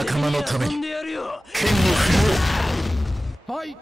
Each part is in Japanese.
仲間のために剣を振るえ Fight!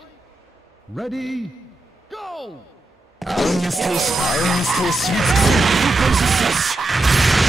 Ready! Go! アウンストをアウンストを知り尽くせインパルススラッシュ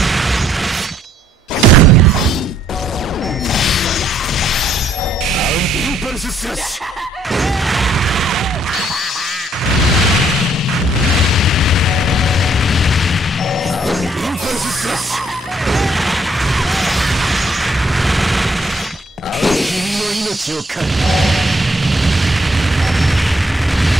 命をかけ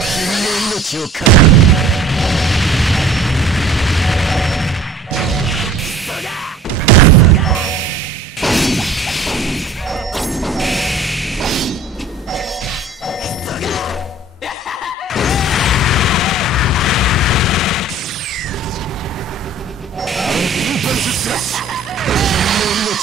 君の命を狩る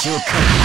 を狩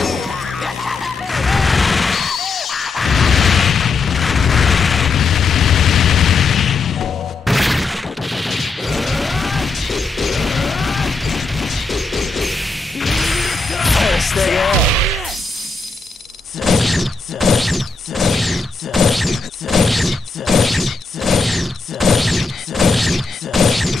Thank you.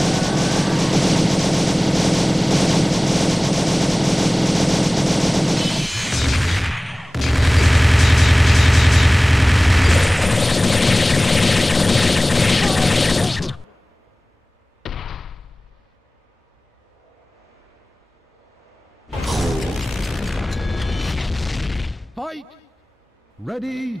Ready!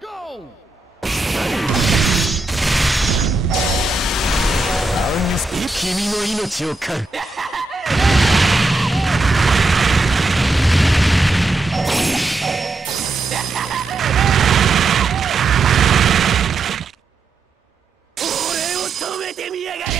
Go! アウンス君の命を狩る俺を止めてみやがれ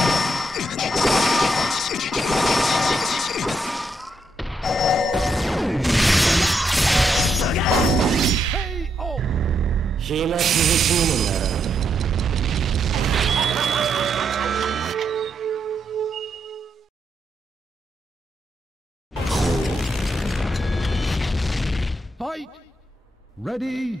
Ready!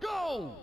Go!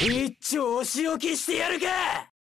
一丁お仕置きしてやるか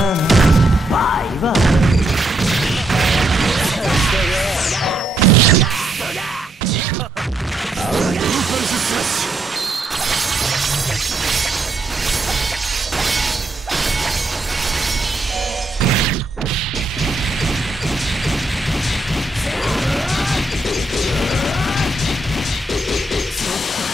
バ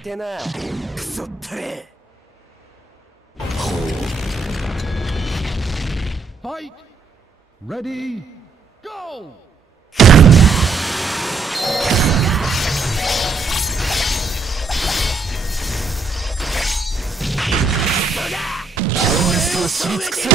てなクソったれ Fight! Ready! Go! そう知り尽くせ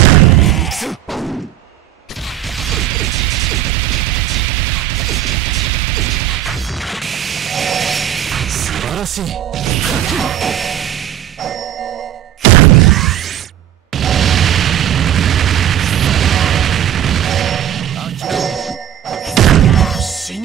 素晴らしい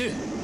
死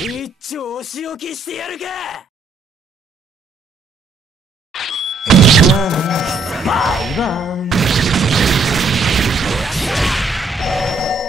一丁お仕置きしてやるか！バイバイ。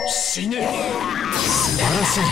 死ぬ素晴らしい。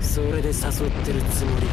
それで誘ってるつもりか。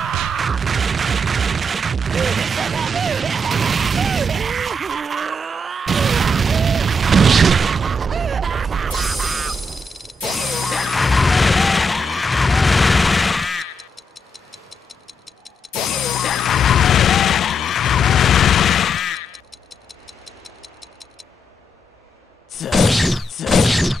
ザパ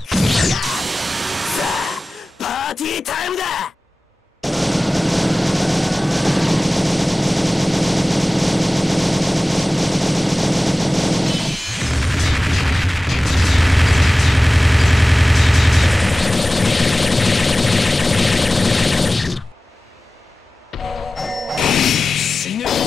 死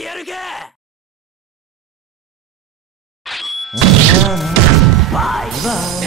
してやるか！バイバイ